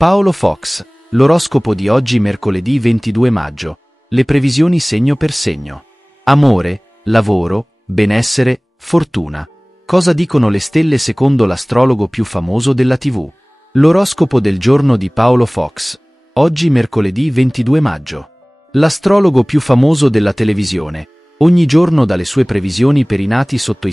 Paolo Fox, l'oroscopo di oggi mercoledì 22 maggio. Le previsioni segno per segno. Amore, lavoro, benessere, fortuna. Cosa dicono le stelle secondo l'astrologo più famoso della TV? L'oroscopo del giorno di Paolo Fox. Oggi mercoledì 22 maggio. L'astrologo più famoso della televisione. Ogni giorno dalle sue previsioni per i nati sotto i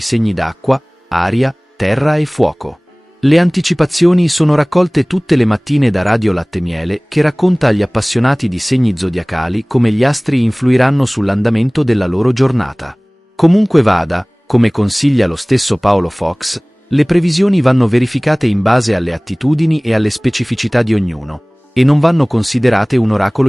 segni d'acqua, aria, terra e fuoco. Le anticipazioni sono raccolte tutte le mattine da Radio Latte Miele che racconta agli appassionati di segni zodiacali come gli astri influiranno sull'andamento della loro giornata. Comunque vada, come consiglia lo stesso Paolo Fox, le previsioni vanno verificate in base alle attitudini e alle specificità di ognuno, e non vanno considerate un oracolo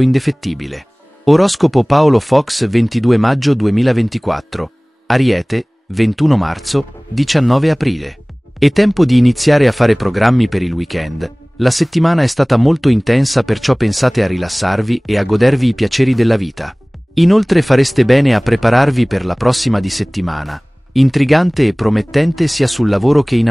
indefettibile. Oroscopo Paolo Fox 22 maggio 2024. Ariete, 21 marzo, 19 aprile. È tempo di iniziare a fare programmi per il weekend. La settimana è stata molto intensa perciò pensate a rilassarvi e a godervi i piaceri della vita. Inoltre fareste bene a prepararvi per la prossima di settimana, intrigante e promettente sia sul lavoro che in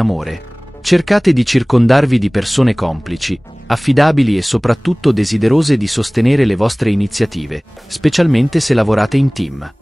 amore. Cercate di circondarvi di persone complici, affidabili e soprattutto desiderose di sostenere le vostre iniziative, specialmente se lavorate in team.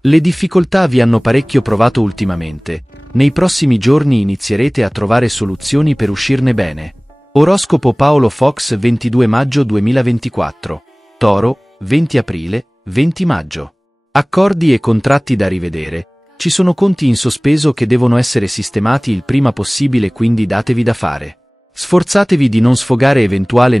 Le difficoltà vi hanno parecchio provato ultimamente, nei prossimi giorni inizierete a trovare soluzioni per uscirne bene. Oroscopo Paolo Fox 22 maggio 2024. Toro, 20 aprile, 20 maggio. Accordi e contratti da rivedere. Ci sono conti in sospeso che devono essere sistemati il prima possibile quindi datevi da fare. Sforzatevi di non sfogare eventuale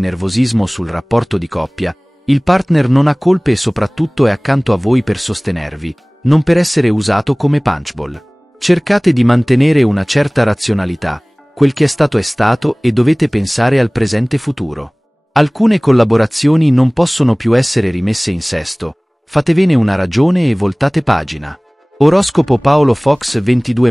nervosismo sul rapporto di coppia. Il partner non ha colpe e soprattutto è accanto a voi per sostenervi, non per essere usato come punchball. Cercate di mantenere una certa razionalità, quel che è stato è stato e dovete pensare al presente futuro. Alcune collaborazioni non possono più essere rimesse in sesto, fatevene una ragione e voltate pagina. Oroscopo Paolo Fox 22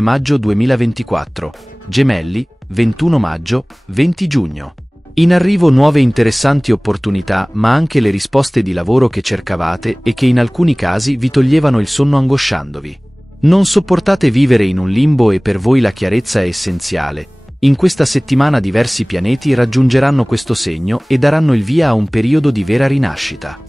maggio 2024, Gemelli, 21 maggio, 20 giugno. In arrivo nuove interessanti opportunità ma anche le risposte di lavoro che cercavate e che in alcuni casi vi toglievano il sonno angosciandovi. Non sopportate vivere in un limbo e per voi la chiarezza è essenziale. In questa settimana diversi pianeti raggiungeranno questo segno e daranno il via a un periodo di vera rinascita.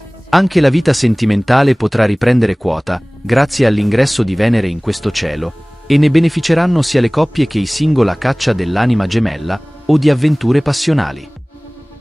Anche la vita sentimentale potrà riprendere quota, grazie all'ingresso di Venere in questo cielo, e ne beneficeranno sia le coppie che i singola caccia dell'anima gemella o di avventure passionali.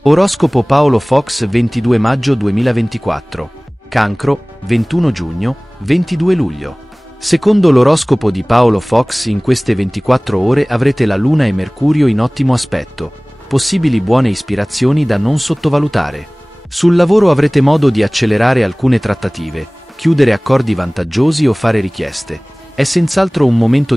Oroscopo Paolo Fox 22 maggio 2024. Cancro, 21 giugno, 22 luglio. Secondo l'oroscopo di Paolo Fox in queste 24 ore avrete la Luna e Mercurio in ottimo aspetto, possibili buone ispirazioni da non sottovalutare. Sul lavoro avrete modo di accelerare alcune trattative, chiudere accordi vantaggiosi o fare richieste. È senz'altro un momento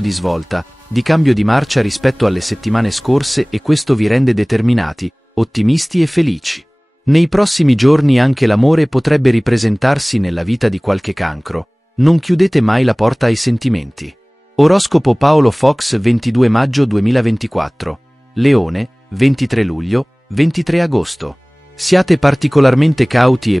di svolta, di cambio di marcia rispetto alle settimane scorse e questo vi rende determinati, ottimisti e felici. Nei prossimi giorni anche l'amore potrebbe ripresentarsi nella vita di qualche cancro, non chiudete mai la porta ai sentimenti. Oroscopo Paolo Fox 22 maggio 2024. Leone, 23 luglio, 23 agosto. Siate particolarmente cauti e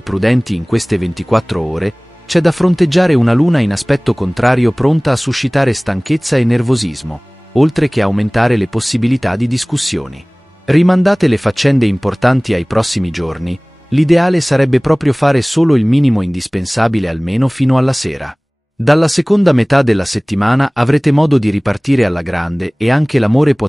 prudenti in queste 24 ore, c'è da fronteggiare una luna in aspetto contrario pronta a suscitare stanchezza e nervosismo, oltre che aumentare le possibilità di discussioni. Rimandate le faccende importanti ai prossimi giorni, l'ideale sarebbe proprio fare solo il minimo indispensabile almeno fino alla sera. Dalla seconda metà della settimana avrete modo di ripartire alla grande e anche l'amore può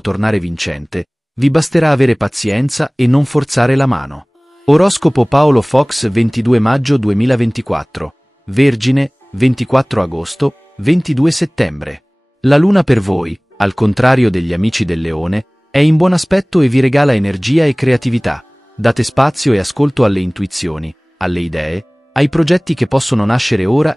tornare vincente, vi basterà avere pazienza e non forzare la mano. Oroscopo Paolo Fox 22 maggio 2024. Vergine, 24 agosto, 22 settembre. La luna per voi, al contrario degli amici del leone, è in buon aspetto e vi regala energia e creatività. Date spazio e ascolto alle intuizioni, alle idee, ai progetti che possono nascere ora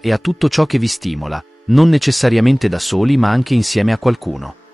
e a tutto ciò che vi stimola, non necessariamente da soli ma anche insieme a qualcuno.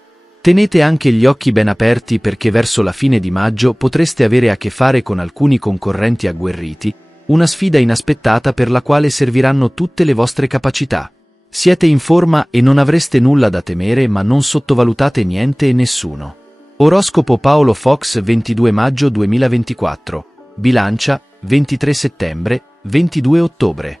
Tenete anche gli occhi ben aperti perché verso la fine di maggio potreste avere a che fare con alcuni concorrenti agguerriti, una sfida inaspettata per la quale serviranno tutte le vostre capacità. Siete in forma e non avreste nulla da temere ma non sottovalutate niente e nessuno. Oroscopo Paolo Fox 22 maggio 2024. Bilancia, 23 settembre, 22 ottobre.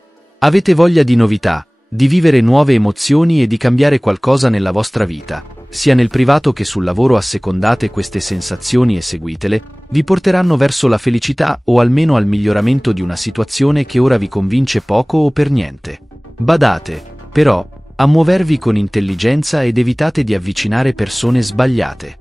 Avete voglia di novità, di vivere nuove emozioni e di cambiare qualcosa nella vostra vita, sia nel privato che sul lavoro assecondate queste sensazioni e seguitele, vi porteranno verso la felicità o almeno al miglioramento di una situazione che ora vi convince poco o per niente. Badate, però, a muovervi con intelligenza ed evitate di avvicinare persone sbagliate.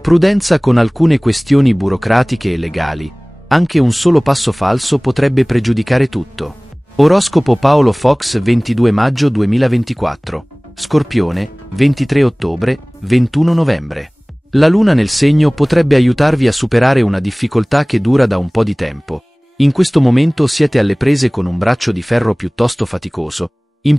Prudenza con alcune questioni burocratiche e legali, anche un solo passo falso potrebbe pregiudicare tutto. Oroscopo Paolo Fox 22 maggio 2024. Scorpione, 23 ottobre, 21 novembre. La luna nel segno potrebbe aiutarvi a superare una difficoltà che dura da un po' di tempo. In questo momento siete alle prese con un braccio di ferro piuttosto faticoso, in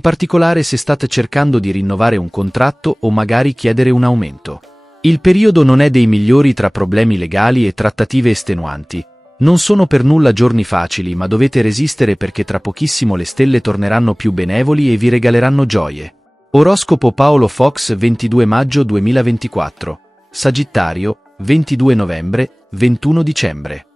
particolare se state cercando di rinnovare un contratto o magari chiedere un aumento. Il periodo non è dei migliori tra problemi legali e trattative estenuanti, non sono per nulla giorni facili, ma dovete resistere perché tra pochissimo le stelle torneranno più benevoli e vi regaleranno gioie. Oroscopo Paolo Fox 22 maggio 2024. Sagittario, 22 novembre, 21 dicembre.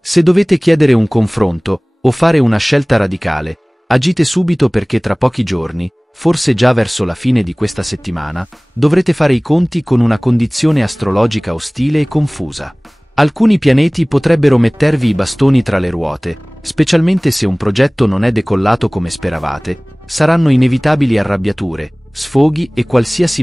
Se dovete chiedere un confronto o fare una scelta radicale, agite subito perché tra pochi giorni, forse già verso la fine di questa settimana, dovrete fare i conti con una condizione astrologica ostile e confusa. Alcuni pianeti potrebbero mettervi i bastoni tra le ruote, specialmente se un progetto non è decollato come speravate, saranno inevitabili arrabbiature, sfoghi e qualsiasi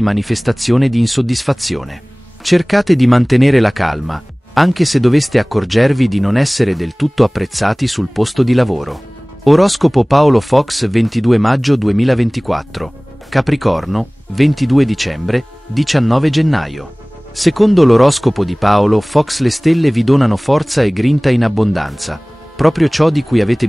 manifestazione di insoddisfazione. Cercate di mantenere la calma, anche se doveste accorgervi di non essere del tutto apprezzati sul posto di lavoro. Oroscopo Paolo Fox 22 maggio 2024. Capricorno, 22 dicembre, 19 gennaio. Secondo l'oroscopo di Paolo, Fox le stelle vi donano forza e grinta in abbondanza, proprio ciò di cui avete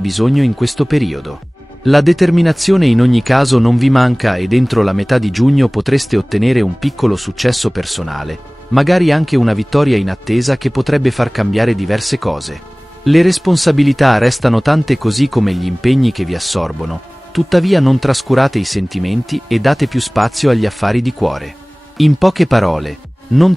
bisogno in questo periodo. La determinazione in ogni caso non vi manca e dentro la metà di giugno potreste ottenere un piccolo successo personale, magari anche una vittoria inattesa che potrebbe far cambiare diverse cose. Le responsabilità restano tante così come gli impegni che vi assorbono, tuttavia non trascurate i sentimenti e date più spazio agli affari di cuore. In poche parole, non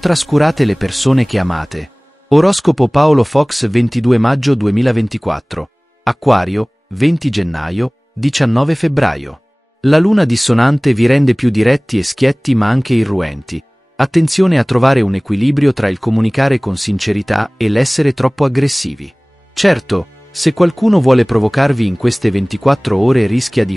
trascurate le persone che amate. Oroscopo Paolo Fox 22 maggio 2024. Acquario, 20 gennaio, 19 febbraio. La luna dissonante vi rende più diretti e schietti ma anche irruenti. Attenzione a trovare un equilibrio tra il comunicare con sincerità e l'essere troppo aggressivi. Certo, se qualcuno vuole provocarvi in queste 24 ore rischia di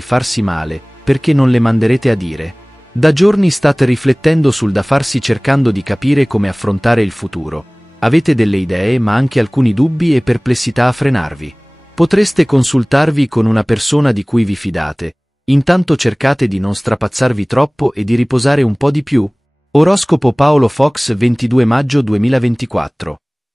farsi male, perché non le manderete a dire. Da giorni state riflettendo sul da farsi cercando di capire come affrontare il futuro. Avete delle idee ma anche alcuni dubbi e perplessità a frenarvi. Potreste consultarvi con una persona di cui vi fidate. Intanto cercate di non strapazzarvi troppo e di riposare un po' di più. Oroscopo Paolo Fox 22 maggio 2024.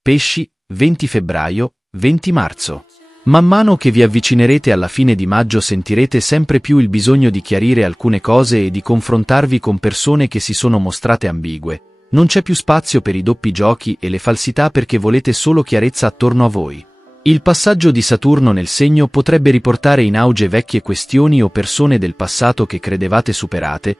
Pesci, 20 febbraio, 20 marzo. Man mano che vi avvicinerete alla fine di maggio sentirete sempre più il bisogno di chiarire alcune cose e di confrontarvi con persone che si sono mostrate ambigue. Non c'è più spazio per i doppi giochi e le falsità perché volete solo chiarezza attorno a voi. Il passaggio di Saturno nel segno potrebbe riportare in auge vecchie questioni o persone del passato che credevate superate,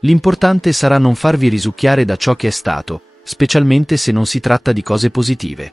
l'importante sarà non farvi risucchiare da ciò che è stato, specialmente se non si tratta di cose positive.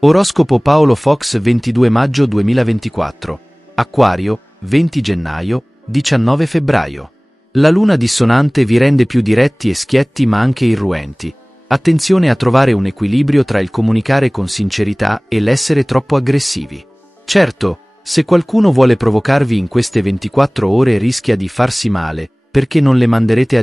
Oroscopo Paolo Fox 22 maggio 2024. Acquario, 20 gennaio, 19 febbraio. La luna dissonante vi rende più diretti e schietti ma anche irruenti. Attenzione a trovare un equilibrio tra il comunicare con sincerità e l'essere troppo aggressivi. Certo, se qualcuno vuole provocarvi in queste 24 ore rischia di farsi male, perché non le manderete a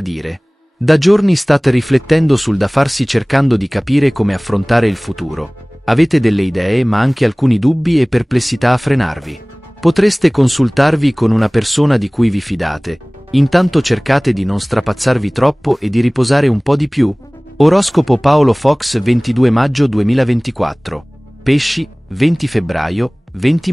dire. Da giorni state riflettendo sul da farsi cercando di capire come affrontare il futuro. Avete delle idee ma anche alcuni dubbi e perplessità a frenarvi. Potreste consultarvi con una persona di cui vi fidate. Intanto cercate di non strapazzarvi troppo e di riposare un po' di più. Oroscopo Paolo Fox 22 maggio 2024. Pesci, 20 febbraio, 20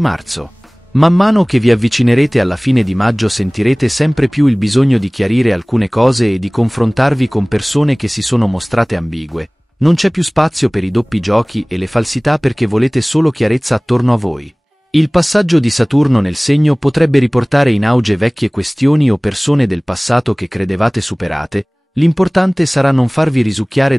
marzo. Man mano che vi avvicinerete alla fine di maggio sentirete sempre più il bisogno di chiarire alcune cose e di confrontarvi con persone che si sono mostrate ambigue. Non c'è più spazio per i doppi giochi e le falsità perché volete solo chiarezza attorno a voi. Il passaggio di Saturno nel segno potrebbe riportare in auge vecchie questioni o persone del passato che credevate superate, l'importante sarà non farvi risucchiare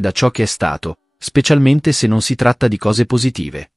da ciò che è stato, specialmente se non si tratta di cose positive.